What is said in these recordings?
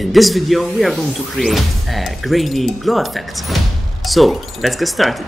In this video, we are going to create a grainy glow effect. So, let's get started.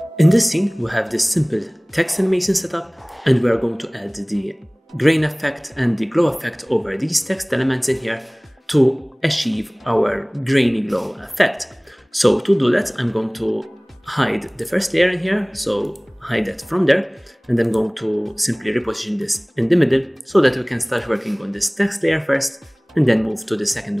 In this scene, we have this simple text animation setup, and we are going to add the grain effect and the glow effect over these text elements in here to achieve our grainy glow effect. So to do that, I'm going to hide the first layer in here. So hide that from there. And I'm going to simply reposition this in the middle so that we can start working on this text layer first and then move to the second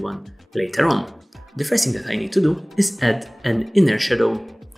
one later on. The first thing that I need to do is add an inner shadow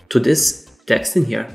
to this text in here,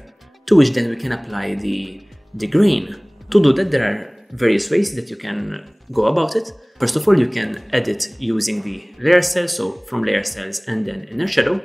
to which then we can apply the, the grain. To do that, there are various ways that you can go about it. First of all, you can edit using the layer style, so from layer styles and then inner shadow.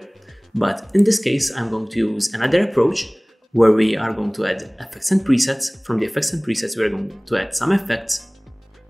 But in this case, I'm going to use another approach where we are going to add effects and presets. From the effects and presets, we're going to add some effects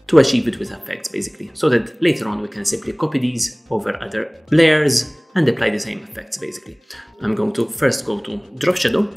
to achieve it with effects basically, so that later on we can simply copy these over other layers and apply the same effects basically. I'm going to first go to drop shadow.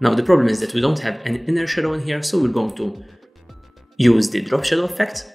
Now the problem is that we don't have an inner shadow in here, so we're going to use the drop shadow effect.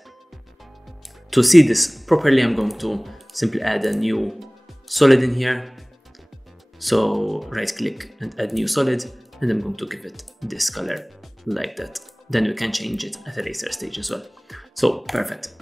To see this properly, I'm going to simply add a new solid in here. So right click and add new solid, and I'm going to give it this color like that. Then we can change it at a later stage as well. So perfect.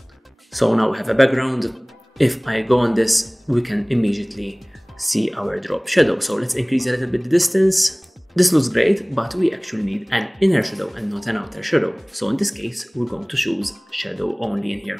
So now we have a background. If I go on this, we can immediately see our drop shadow. So let's increase a little bit the distance. This looks great, but we actually need an inner shadow and not an outer shadow. So in this case, we're going to choose shadow only in here.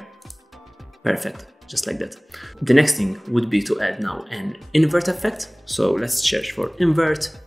Perfect, just like that. The next thing would be to add now an invert effect. So let's search for invert.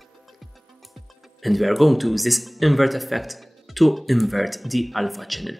And we are going to use this invert effect to invert the alpha channel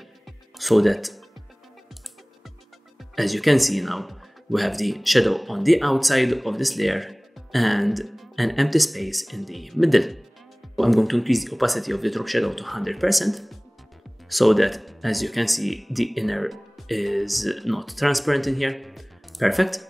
so that as you can see now we have the shadow on the outside of this layer and an empty space in the middle. I'm going to increase the opacity of the drop shadow to 100% so that as you can see the inner is not transparent in here. Perfect.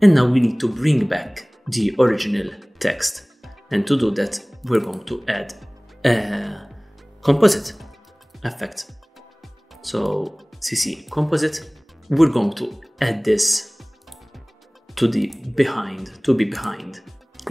And now we need to bring back the original text and to do that we're going to add a composite effect. So CC composite, we're going to add this to the behind, to be behind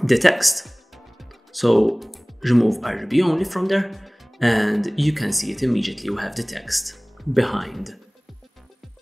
the text. So remove RGB only from there and you can see it immediately. We have the text behind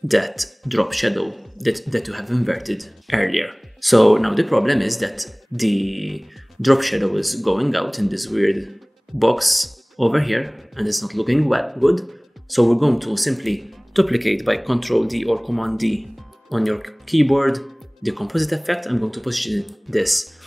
that drop shadow that, that you have inverted earlier. So now the problem is that the drop shadow is going out in this weird box over here and it's not looking well, good. So we're going to simply duplicate by Control D or Command D on your keyboard the composite effect. I'm going to position this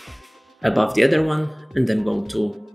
above the other one and I'm going to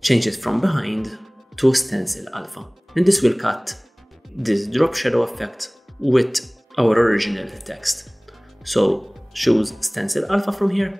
change it from behind to stencil alpha. And this will cut this drop shadow effect with our original text. So choose stencil alpha from here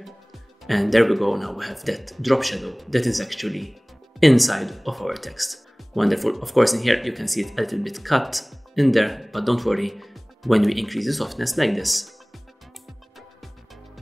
and there we go now we have that drop shadow that is actually inside of our text. Wonderful. Of course in here you can see it a little bit cut in there but don't worry when we increase the softness like this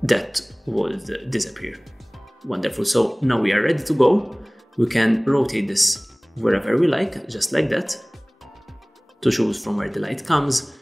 that will disappear. Wonderful. So now we are ready to go. We can rotate this wherever we like just like that to choose from where the light comes.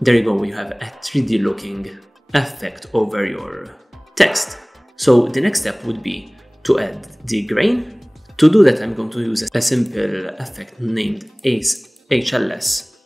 There you go, you have a 3D looking effect over your text. So the next step would be to add the grain. To do that, I'm going to use a simple effect named ACE HLS.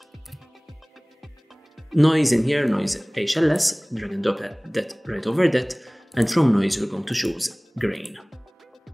Noise in here, noise HLS, drag and drop that, that right over that, and from noise we're going to choose grain.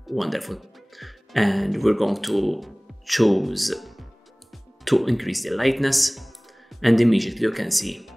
Wonderful. And we're going to choose to increase the lightness and immediately you can see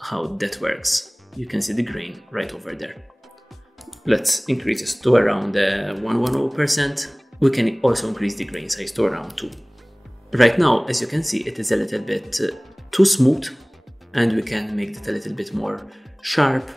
how that works. You can see the grain right over there. Let's increase this to around uh, 110%. We can also increase the grain size to around 2. Right now, as you can see, it is a little bit uh, too smooth and we can make it a little bit more sharp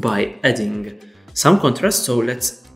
by adding some contrast. So let's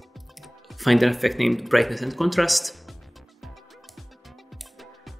find an effect named brightness and contrast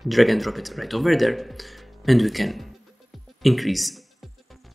drag and drop it right over there and we can increase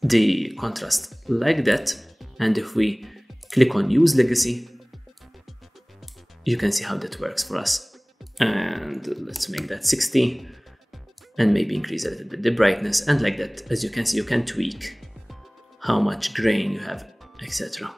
the contrast like that. And if we click on use legacy you can see how that works for us. And let's make that 60 and maybe increase a little bit the brightness and like that. As you can see you can tweak how much grain you have etc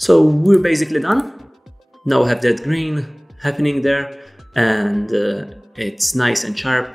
so we're basically done. Now we have that grain happening there and uh, it's nice and sharp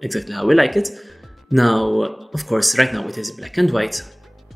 exactly how we like it now of course right now it is black and white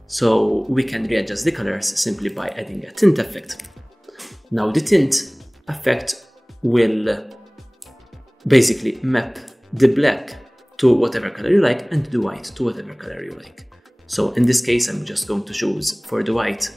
so we can readjust the colors simply by adding a tint effect now the tint effect will basically map the black to whatever color you like and the white to whatever color you like. So in this case, I'm just going to choose for the white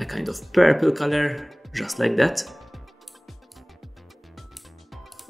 a kind of purple color, just like that.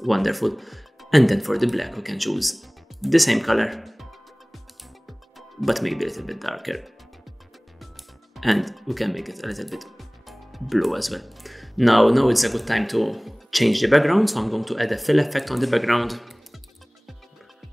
Wonderful. And then for the black, we can choose the same color, but maybe a little bit darker. And we can make it a little bit blue as well. Now, now it's a good time to change the background. So I'm going to add a fill effect on the background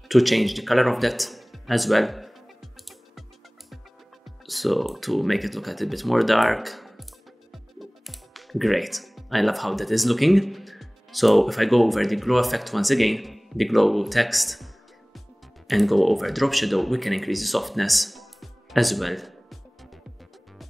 to change the color of that as well. So to make it look a little bit more dark. Great. I love how that is looking. So if I go over the glow effect once again, the glow text, and go over drop shadow, we can increase the softness as well.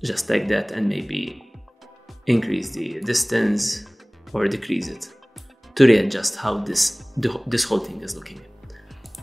Just like that and maybe increase the distance or decrease it to readjust how this, this whole thing is looking.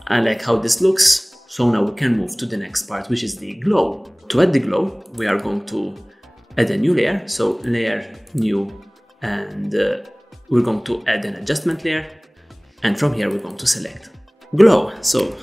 I like how this looks, so now we can move to the next part, which is the glow. To add the glow, we are going to add a new layer, so layer new, and uh, we're going to add an adjustment layer, and from here we're going to select glow. So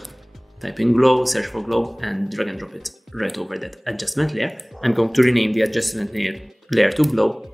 type in glow, search for glow, and drag and drop it right over that adjustment layer. I'm going to rename the adjustment layer, layer to glow,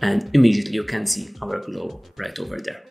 and immediately you can see our glow right over there.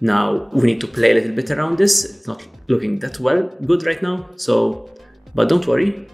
Now we need to play a little bit around this. It's not looking that well good right now. So, but don't worry,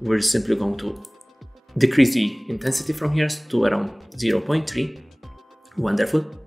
we're simply going to decrease the intensity from here to around 0.3. Wonderful.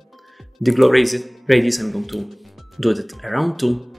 The glow radius, I'm going to do that around 2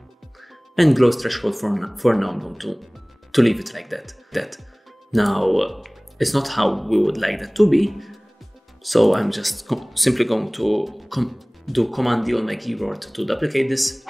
and glow threshold for now, for now I'm going to, to leave it like that. that. Now, uh, it's not how we would like that to be, so I'm just simply going to com do Command D on my keyboard to duplicate this,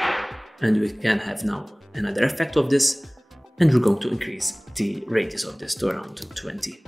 and we can have now another effect of this, and we're going to increase the radius of this to around 20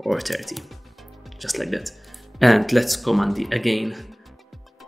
or 30, just like that. And let's Command D again,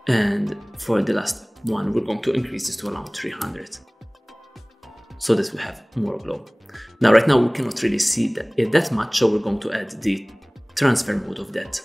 and for the last one, we're going to increase this to around 300 so that we have more glow. Now, right now, we cannot really see that, it that much, so we're going to add the transfer mode of that,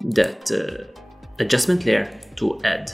that uh, adjustment layer to add.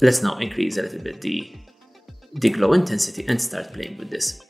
Let's now increase a little bit the, the glow intensity and start playing with this.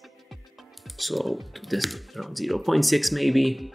So this around 0.6 maybe,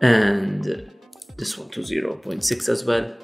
and this one to 0.6 as well.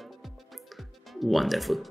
Wonderful.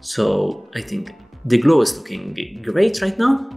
So I think the glow is looking great right now.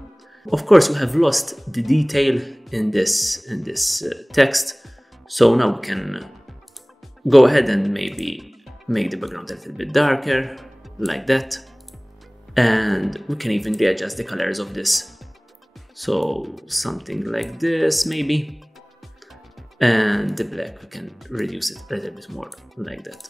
Of course, we have lost the detail in this, in this uh, text. So now we can go ahead and maybe make the background a little bit darker, like that. And we can even readjust the colors of this. So something like this, maybe. And the black, we can reduce it a little bit more, like that.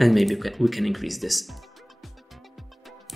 And maybe we can, increase this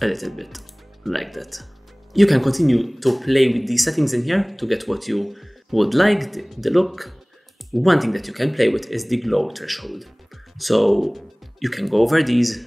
a little bit like that. You can continue to play with these settings in here to get what you would like, the, the look. One thing that you can play with is the glow threshold. So you can go over these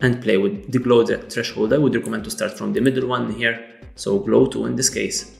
and play with the glow threshold. I would recommend to start from the middle one here, so glow 2 in this case.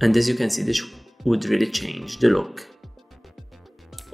And as you can see, this would really change the look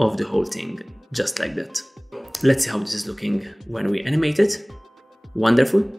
of the whole thing, just like that. Let's see how this is looking when we animate it. Wonderful.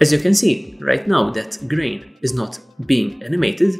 As you can see, right now that grain is not being animated,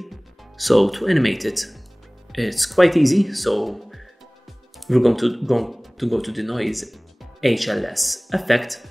so to animate it, it's quite easy. So we're going to go to, go to the noise HLS effect,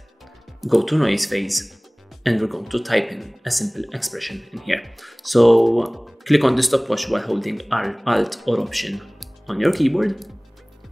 go to noise phase, and we're going to type in a simple expression in here. So click on the stopwatch while holding Alt or Option on your keyboard.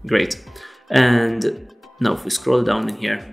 Great. And now if we scroll down in here,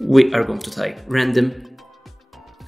we are going to type random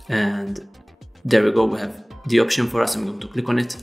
and there we go we have the option for us i'm going to click on it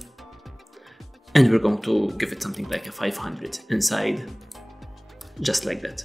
and we're going to give it something like a 500 inside just like that.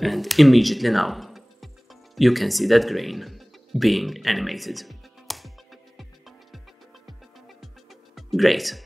And immediately now, you can see that grain being animated. Great.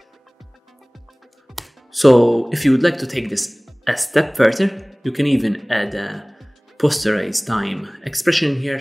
So if you would like to take this a step further, you can even add a posterize time expression in here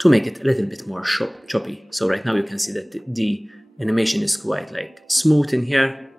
to make it a little bit more choppy. So right now you can see that the animation is quite like smooth in here.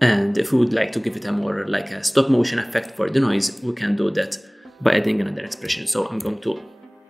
And if we would like to give it a more like a stop motion effect for the noise, we can do that by adding another expression. So I'm going to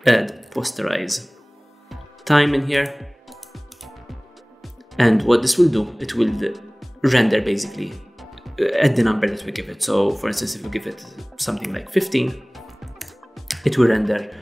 add posterize time in here. And what this will do, it will render basically at the number that we give it. So for instance, if we give it something like 15, it will render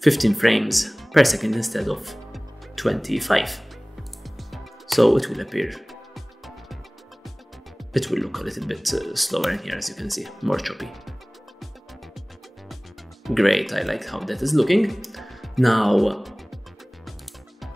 15 frames per second instead of 25. So it will appear, it will look a little bit uh, slower in here as you can see, more choppy. Great, I like how that is looking. Now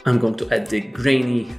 I'm going to add the grainy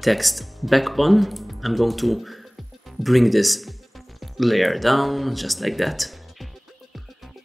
text back on. I'm going to bring this layer down just like that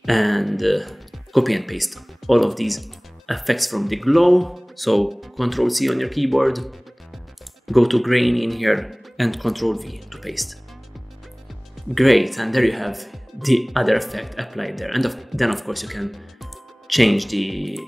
and uh, copy and paste all of these effects from the glow. So Control C on your keyboard, go to grain in here and Control V to paste. Great, and there you have the other effect applied there. And of, then of course you can change the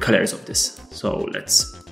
colors of this. So let's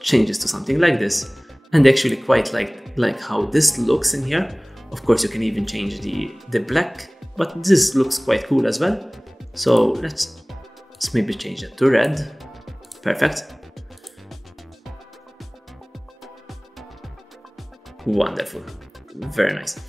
change this to something like this. And actually quite like, like how this looks in here. Of course you can even change the, the black, but this looks quite cool as well. So let's, let's maybe change it to red. Perfect. Wonderful. Very nice.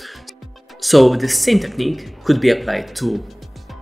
So the same technique could be applied to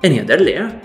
any other layer.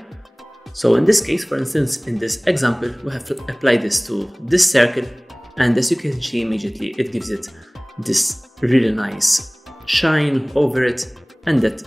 So in this case, for instance, in this example, we have applied this to this circle and as you can see immediately, it gives it this really nice shine over it and that,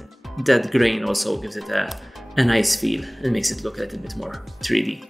that grain also gives it a, a nice feel and makes it look a little bit more 3D.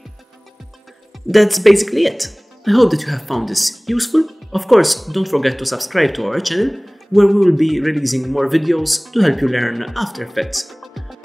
That's basically it. I hope that you have found this useful. Of course, don't forget to subscribe to our channel where we will be releasing more videos to help you learn After Effects.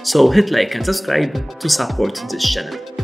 So hit like and subscribe to support this channel.